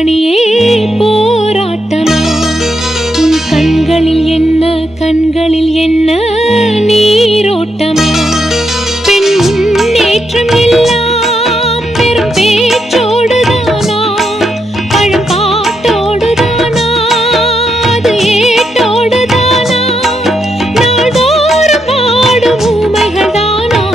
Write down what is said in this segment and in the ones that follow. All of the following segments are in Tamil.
மணியே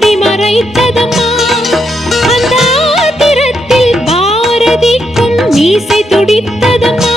மூடி மறைத்ததம்மா. அந்த ஆத்திரத்தில் பாரதிக்கும் மீசை துடித்ததம்மா.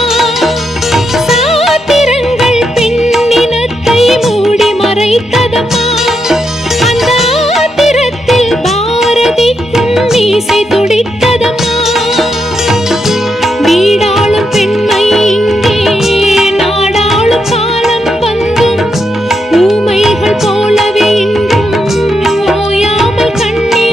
சாத்திரங்கள் பெண்ணினத்தை மூடி மறைத்ததம்மா. அந்த ஆத்திரத்தில் பாரதிக்கும் மீசை துடித்ததம்மா.